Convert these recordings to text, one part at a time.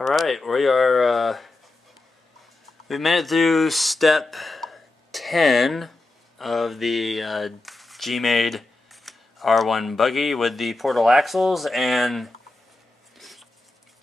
All right, we are. Uh, we made it through step ten of the uh, Gmade R1 buggy with the portal axles, and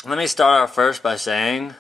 let me start out first by saying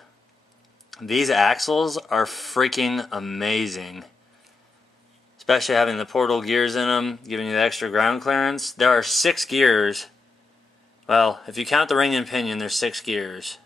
these axles are freaking amazing. Especially having the portal gears in them, giving you the extra ground clearance. There are six gears. Well, if you count the ring and pinion, there's six gears.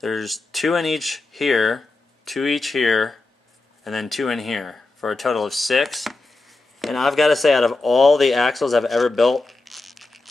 There's two in each here, two each here, and then two in here for a total of six. And I've got to say, out of all the axles I've ever built,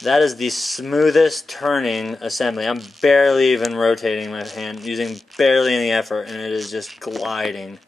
that is the smoothest turning assembly. I'm barely even rotating my hand, using barely any effort, and it is just gliding.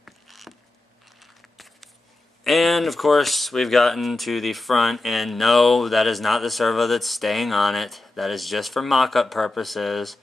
And of course, we've gotten to the front, and no, that is not the servo that's staying on it. That is just for mock-up purposes.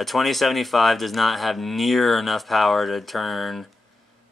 A 2075 does not have near enough power to turn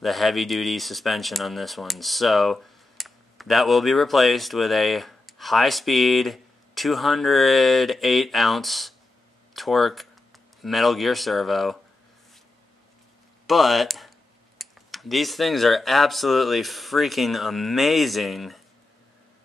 the heavy duty suspension on this one. So that will be replaced with a high speed 208 ounce torque metal gear servo. But these things are absolutely freaking amazing.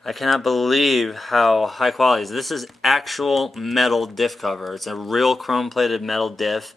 I cannot believe how high quality is. This is actual metal diff cover. It's a real chrome plated metal diff.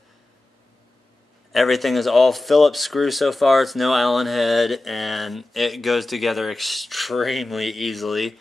Everything is all Phillips screw so far. It's no Allen head and it goes together extremely easily.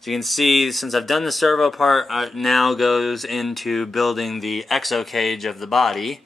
So you can see since I've done the servo part, uh, it now goes into building the exo cage of the body.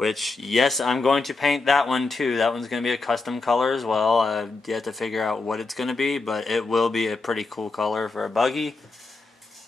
Which, yes, I'm going to paint that one too. That one's going to be a custom color as well. Uh, I've yet to figure out what it's going to be, but it will be a pretty cool color for a buggy.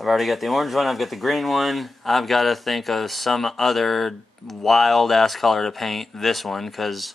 I've already got the orange one, I've got the green one. I've got to think of some other wild ass color to paint this one because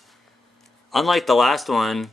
unlike the last one,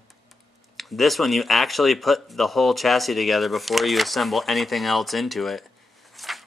this one you actually put the whole chassis together before you assemble anything else into it,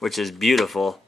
which is beautiful.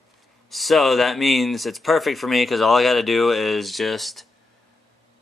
So that means it's perfect for me because all I got to do is just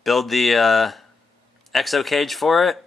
build the uh, exo cage for it,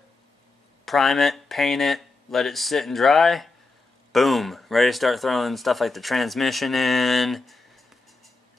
prime it, paint it, let it sit and dry. Boom, ready to start throwing stuff like the transmission in,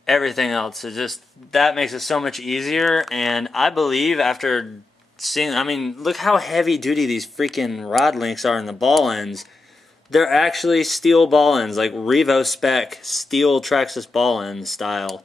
everything else. It just that makes it so much easier. And I believe after seeing, I mean, look how heavy duty these freaking rod links are in the ball ends they're actually steel ball ends, like Revo spec steel Traxxas ball end style.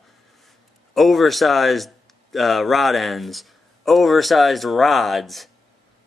Oversized uh, rod ends, oversized rods.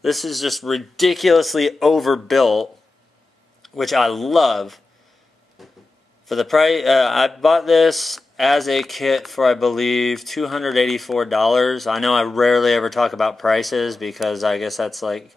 This is just ridiculously overbuilt, which I love. For the price, uh, I bought this as a kit for I believe $284. I know I rarely ever talk about prices because I guess that's like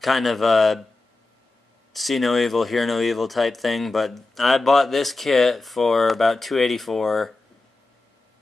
kind of a see no evil, hear no evil type thing. But I bought this kit for about 284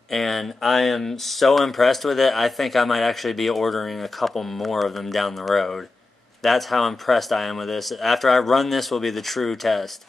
and I am so impressed with it. I think I might actually be ordering a couple more of them down the road. That's how impressed I am with this. After I run this will be the true test.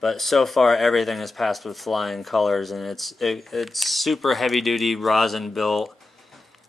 But so far everything has passed with flying colors and it's it, it's super heavy duty rosin built.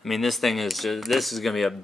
I mean this thing is just, this is going to be a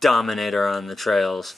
dominator on the trails.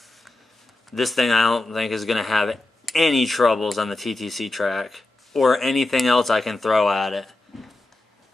This thing I don't think is going to have any troubles on the TTC track or anything else I can throw at it.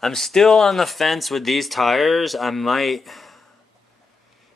I'm still on the fence with these tires. I might...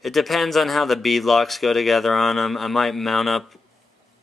It depends on how the bead locks go together on them. I might mount up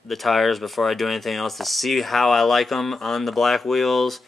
the tires before I do anything else to see how I like them on the black wheels.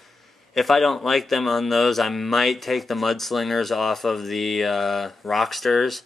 If I don't like them on those, I might take the mudslingers off of the uh, Rocksters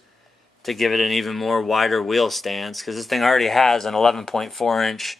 to give it an even more wider wheel stance because this thing already has an 11.4 inch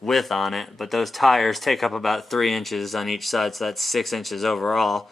width on it but those tires take up about 3 inches on each side so that's 6 inches overall.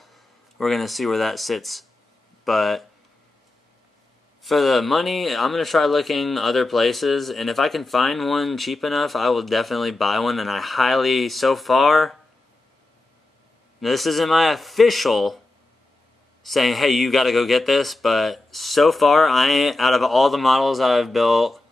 We're to see where that sits but for the money I'm to try looking other places and if I can find one cheap enough I will definitely buy one and I highly so far this isn't my official saying, hey, you got to go get this. But so far, I out of all the models I've built,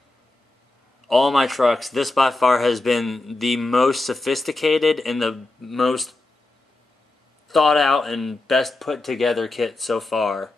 all my trucks, this by far has been the most sophisticated and the most thought out and best put together kit so far.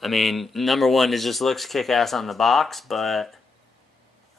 I mean, number one, it just looks kick ass on the box, but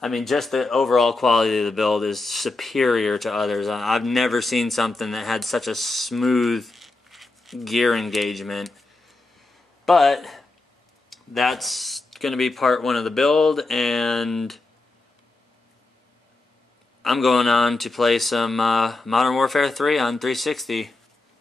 I mean, just the overall quality of the build is superior to others. I've never seen something that had such a smooth gear engagement. But that's going to be part one of the build, and I'm going on to play some uh, Modern Warfare 3 on 360.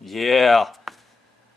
Yeah.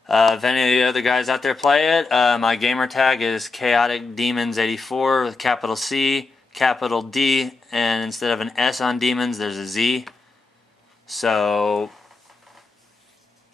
Uh, if any of the other guys out there play it, uh, my gamer tag is Chaotic Demons 84 with capital C, capital D, and instead of an S on Demons, there's a Z. So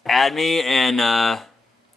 add me, and uh,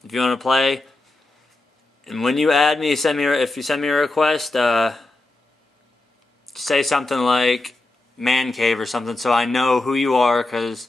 if you want to play, and when you add me, send me if you send me a request, uh, say something like man cave or something, so I know who you are. Because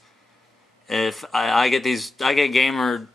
if I, I get these, I get gamer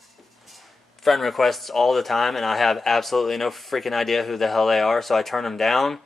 friend requests all the time, and I have absolutely no freaking idea who the hell they are, so I turn them down.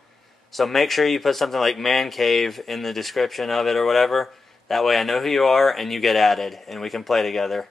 So make sure you put something like Man Cave in the description of it or whatever. That way I know who you are and you get added, and we can play together.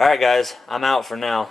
Alright, guys, I'm out for now.